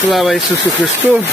Слава Ісусу Христу!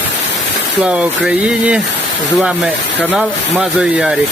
Слава Україні! З вами канал Мазо і Ярік.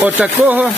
Отакого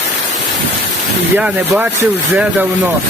я не бачив вже давно.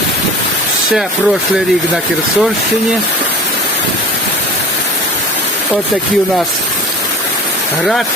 Ще прошлий рік на Херсонщині. Отакий у нас град.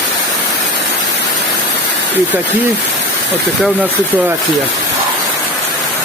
І такі, отака у нас ситуація.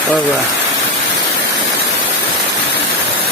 Ова.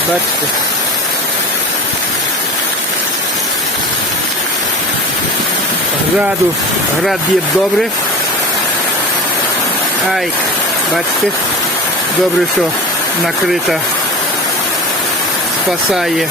Бачите? Граду, град є добре. Ай, бачите, добре, що накрита спасає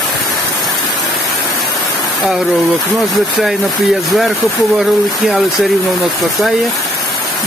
агроволокно, звичайно, п'є зверху по агроволокні, але все рівно воно спасає.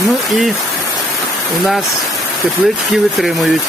Ну і у нас теплички витримують.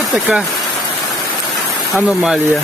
Ось така аномалія.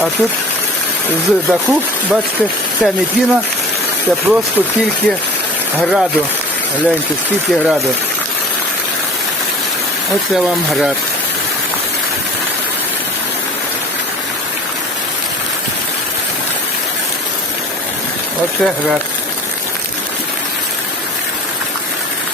А тут з даху, бачите, це не піна, це просто тільки граду. Гляньте, скільки граду. Оце вам град. Оце град.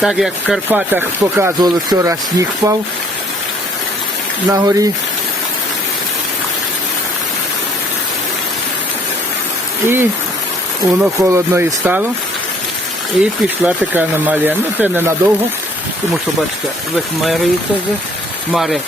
Так як в Карпатах показували вчора сніг впав на горі. І воно холодно і стало. І пішла така аномалія. Ну це ненадовго, тому що, бачите, вихмарюється вже, хмари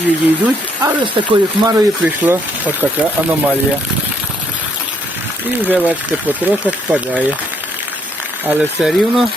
відійдуть, але з такою хмарою прийшла от така аномалія. І вже, бачите, потроху спадає. Але все рівно.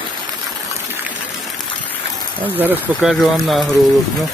От зараз покажу вам на агролог. Ну,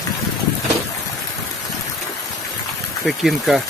пекінка.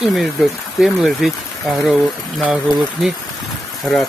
І між тим лежить агро... на агролокні град.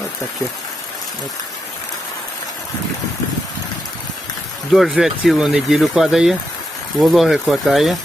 Ось таке. От. Дощ вже цілу неділю падає, вологи хватає.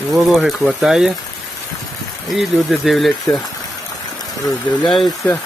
Вологи хватає. І люди дивляться, роздивляються.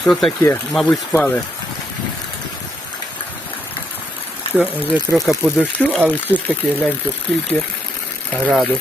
Що таке? Мабуть, спали. Все, вже трохи по дощу, але все ж таки гляньте, скільки градус.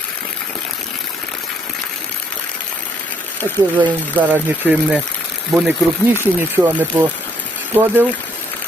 А це вже він зараз нічим не, бо не крупніший, нічого не пошкодив,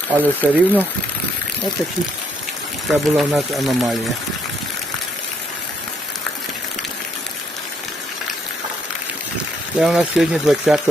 але все рівно отакі. Це була у нас аномалія. Це у нас сьогодні 20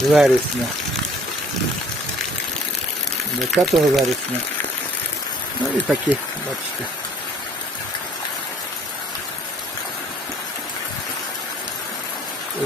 вересня. 20 вересня. Ну і такі, бачите.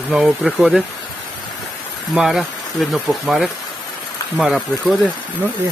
Знову приходить Мара, видно по хмарах. Мара приходить, ну і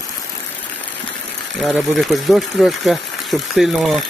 зараз буде хоч дощ трошки, щоб сильного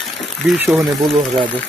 більшого не було граду.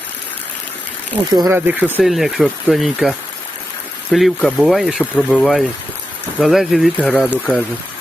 Тому що град, якщо сильний, якщо тоненька плівка буває, що пробиває. Залежить від граду, кажуть.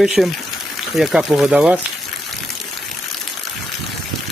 Пишемо, яка погода вас.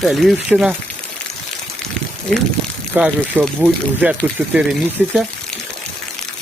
Це Львівщина. І кажу, що вже тут 4 місяці.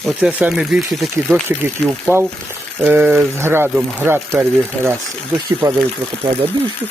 Оце саме більший такий дощик, який впав е, з градом. Град перший раз. Дощі падали трохи правда більше.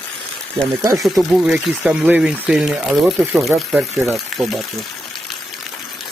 Я не кажу, що то був якийсь там ливень сильний, але от що град перший раз побачив.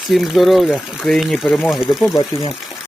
Всім здоров'я, Україні перемоги. До побачення.